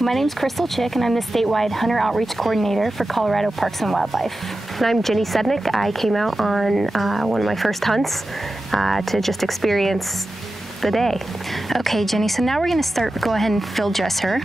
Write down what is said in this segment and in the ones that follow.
My name is Crystal Chick, and I'm the statewide Hunter Outreach Coordinator for Colorado Parks and Wildlife. And I'm Jenny Sednick. I came out on uh, one of my first hunts uh, to just experience the day. Okay, Jenny, so now we're gonna start, go ahead and field dress her.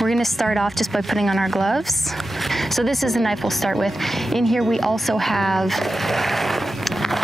We're gonna start off just by putting on our gloves. So this is the knife we'll start with. In here we also have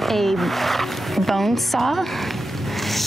a bone saw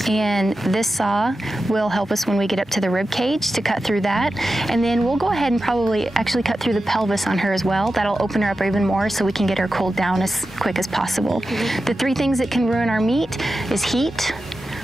and this saw will help us when we get up to the rib cage to cut through that. And then we'll go ahead and probably actually cut through the pelvis on her as well. That'll open her up even more so we can get her cooled down as quick as possible. Mm -hmm. The three things that can ruin our meat is heat,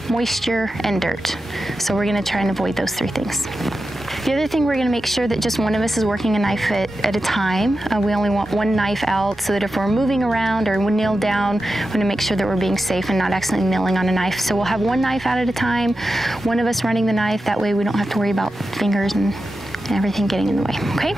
moisture, and dirt. So we're gonna try and avoid those three things. The other thing, we're gonna make sure that just one of us is working a knife at, at a time. Uh, we only want one knife out so that if we're moving around or we kneel down, we wanna make sure that we're being safe and not accidentally kneeling on a knife. So we'll have one knife out at a time, one of us running the knife. That way we don't have to worry about fingers and, and everything getting in the way, okay?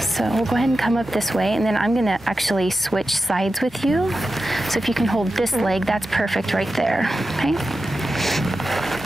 So we'll go ahead and come up this way and then I'm gonna actually switch sides with you. So if you can hold this leg, that's perfect right there, okay?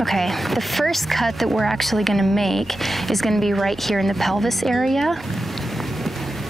Okay, the first cut that we're actually gonna make is gonna be right here in the pelvis area.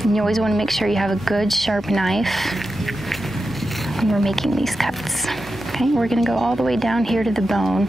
And you always wanna make sure you have a good sharp knife when we're making these cuts. Okay, we're gonna go all the way down here to the bone.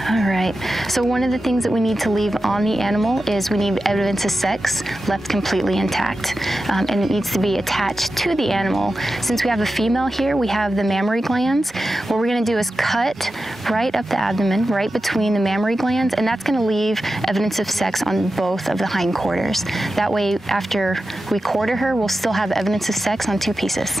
All right, so one of the things that we need to leave on the animal is we need evidence of sex left completely intact. Um, and it needs to be attached to the animal. Since we have a female here, we have the mammary glands. What we're gonna do is cut right up the abdomen, right between the mammary glands, and that's gonna leave evidence of sex on both of the hindquarters. That way, after we quarter her, we'll still have evidence of sex on two pieces.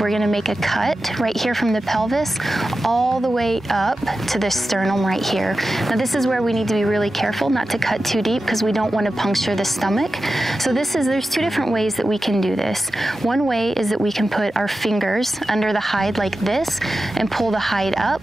We're gonna make a cut right here from the pelvis all the way up to the sternum right here. Now this is where we need to be really careful not to cut too deep because we don't want to puncture the stomach. So this is, there's two different ways that we can do this. One way is that we can put our fingers under the hide like this and pull the hide up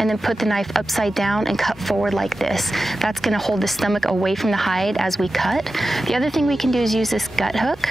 and then put the knife upside down and cut forward like this. That's gonna hold the stomach away from the hide as we cut. The other thing we can do is use this gut hook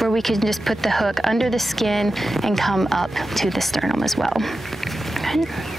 where we can just put the hook under the skin and come up to the sternum as well. Okay.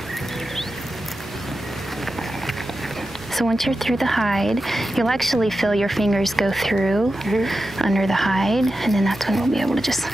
So once you're through the hide, you'll actually feel your fingers go through mm -hmm. under the hide, and then that's when we'll be able to just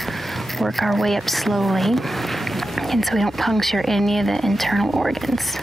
work our way up slowly, and so we don't puncture any of the internal organs.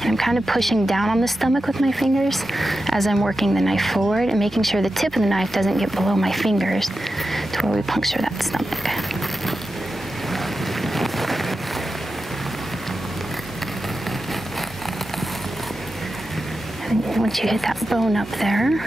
And I'm kind of pushing down on the stomach with my fingers as I'm working the knife forward and making sure the tip of the knife doesn't get below my fingers to where we puncture that stomach. Once you hit that bone up there,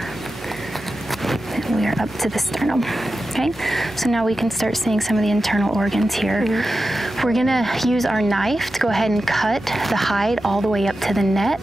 then we are up to the sternum. Okay, so now we can start seeing some of the internal organs here. Mm -hmm. We're gonna use our knife to go ahead and cut the hide all the way up to the neck,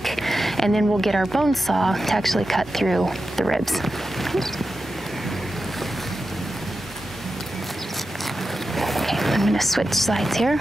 and then we'll get our bone saw to actually cut through the ribs. Okay, I'm gonna switch sides here.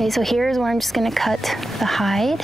Okay, so here's where I'm just gonna cut the hide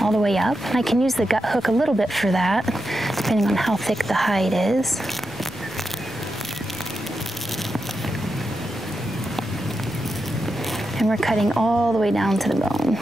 all the way up. I can use the gut hook a little bit for that, depending on how thick the hide is. And we're cutting all the way down to the bone.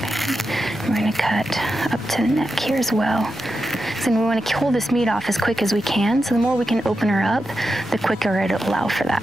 Okay. We're gonna cut up to the neck here as well and we want to pull this meat off as quick as we can. So the more we can open her up, the quicker it'll allow for that.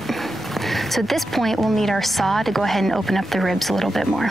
So at this point, we'll need our saw to go ahead and open up the ribs a little bit more.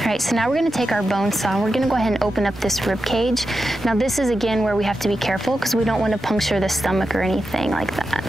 All right, so now we're gonna take our bone saw and we're gonna go ahead and open up this rib cage. Now this is again where we have to be careful because we don't wanna puncture the stomach or anything like that.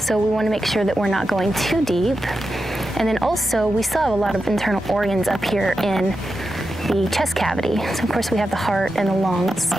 So we wanna make sure that we're not going too deep. And then also, we still have a lot of internal organs up here in the chest cavity. So of course we have the heart and the lungs.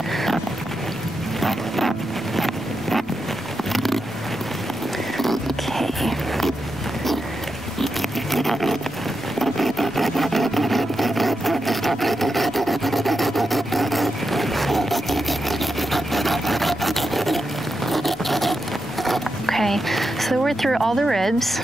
We're through all the ribs.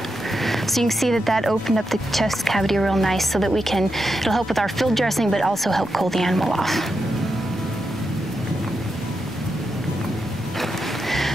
So you can see that that opened up the chest cavity real nice so that we can, it'll help with our field dressing, but also help cool the animal off.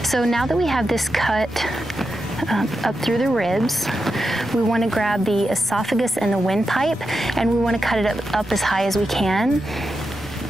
So now that we have this cut um, up through the ribs, we want to grab the esophagus and the windpipe and we want to cut it up, up as high as we can.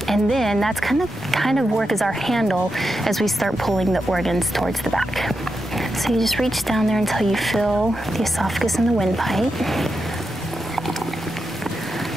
And then that's kind of kind of work as our handle as we start pulling the organs towards the back. So you just reach down there until you feel the esophagus and the windpipe.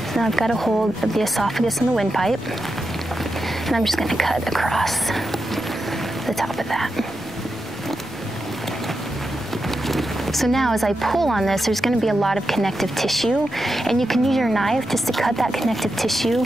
So now I've got a hold of the esophagus and the windpipe. And I'm just going to cut across the top of that. So now as I pull on this, there's gonna be a lot of connective tissue and you can use your knife just to cut that connective tissue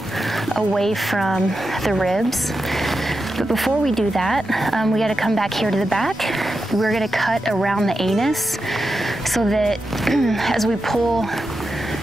away from the ribs. But before we do that, um, we gotta come back here to the back. We're gonna cut around the anus so that as we pull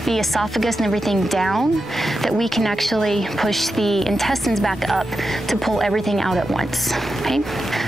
the esophagus and everything down, that we can actually push the intestines back up to pull everything out at once, okay?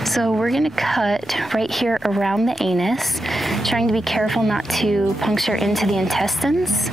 So we're gonna cut right here around the anus, trying to be careful not to puncture into the intestines.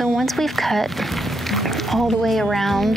So once we've cut all the way around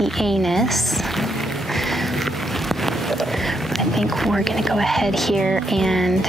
the anus, I think we're gonna go ahead here and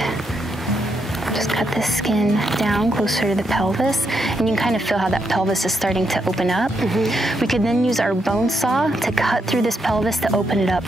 cut the skin down closer to the pelvis and you can kind of feel how that pelvis is starting to open up. Mm -hmm. We could then use our bone saw to cut through this pelvis to open it up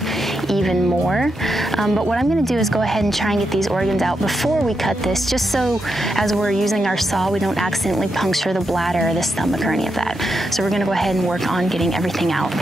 even more. Um, but what I'm gonna do is go ahead and try and get these organs out before we cut this, just so as we're using our saw, we don't accidentally puncture the bladder or the stomach or any of that. So we're gonna go ahead and work on getting everything out.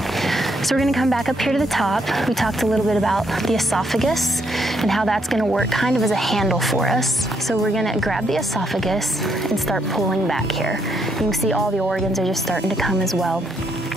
So we're gonna come back up here to the top. We talked a little bit about the esophagus and how that's gonna work kind of as a handle for us. So we're gonna grab the esophagus and start pulling back here. You can see all the organs are just starting to come as well.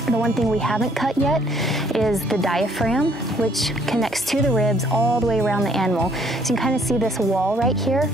The one thing we haven't cut yet is the diaphragm, which connects to the ribs all the way around the animal. So you can kind of see this wall right here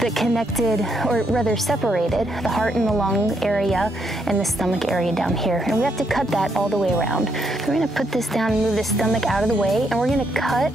that connected, or rather separated, the heart and the lung area and the stomach area down here. And we have to cut that all the way around. So we're gonna put this down and move the stomach out of the way, and we're gonna cut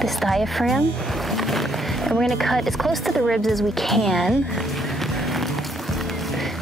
this diaphragm. And we're gonna cut as close to the ribs as we can,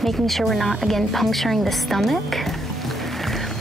making sure we're not, again, puncturing the stomach.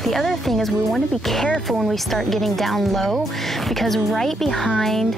The other thing is we want to be careful when we start getting down low because right behind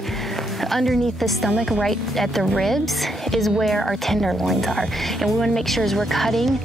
underneath the stomach, right at the ribs, is where our tenderloins are. And we wanna make sure as we're cutting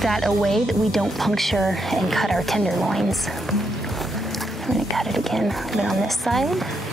that away that we don't puncture and cut our tenderloins. I'm gonna cut it again a bit on this side.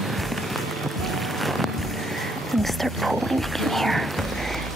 And start pulling in here.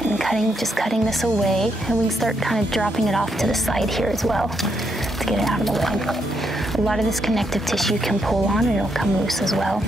And cutting, just cutting this away. And we can start kind of dropping it off to the side here as well to get it out of the way. A lot of this connective tissue can pull on and it'll come loose as well.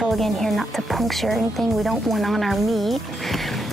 Careful again here not to puncture anything we don't want on our meat.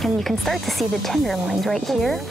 And you can start to see the tenderloins right here.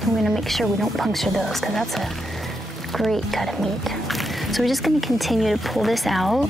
I'm gonna make sure we don't puncture those because that's a great cut of meat. So we're just gonna continue to pull this out,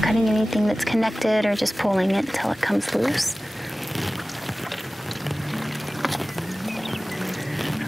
cutting anything that's connected or just pulling it until it comes loose.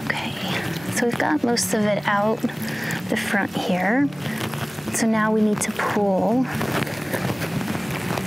Okay, so we've got most of it out the front here. So now we need to pull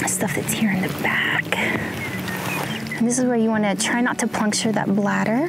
stuff that's here in the back. And this is where you want to try not to puncture that bladder.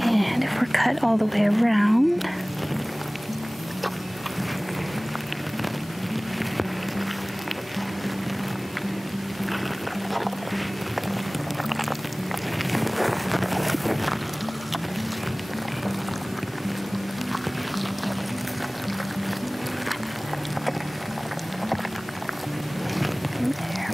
And if we're cut all the way around,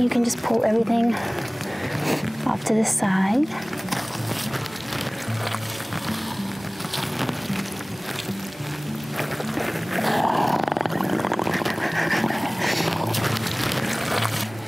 you can just pull everything off to the side.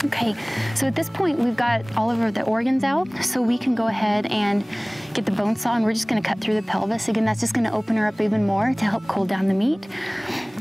Okay, so at this point we've got all of the organs out, so we can go ahead and get the bone saw and we're just gonna cut through the pelvis. Again, that's just gonna open her up even more to help cool down the meat.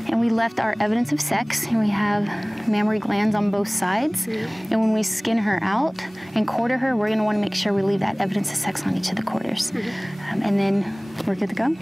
And we left our evidence of sex, and we have mammary glands on both sides. Mm -hmm. And when we skin her out and quarter her, we're gonna wanna make sure we leave that evidence of sex on each of the quarters. Mm -hmm. um, and then we're good to go.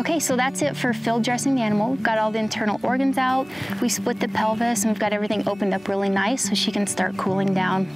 Okay, so that's it for field dressing the animal. We've got all the internal organs out. We split the pelvis and we've got everything opened up really nice so she can start cooling down.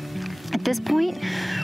At this point,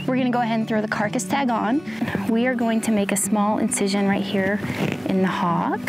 we're gonna go ahead and throw the carcass tag on. We are going to make a small incision right here in the hock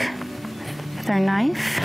with our knife.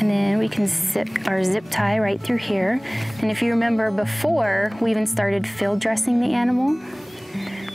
And then we can zip our zip tie right through here. And if you remember before we even started field dressing the animal,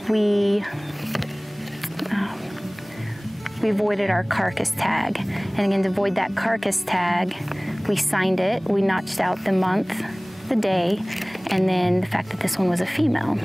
we um, we voided our carcass tag. And again, to void that carcass tag, we signed it, we notched out the month, the day, and then the fact that this one was a female.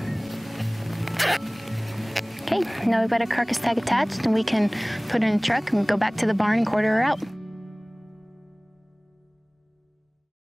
Okay, now we've got a carcass tag attached and we can put it in a truck and go back to the barn and quarter her out.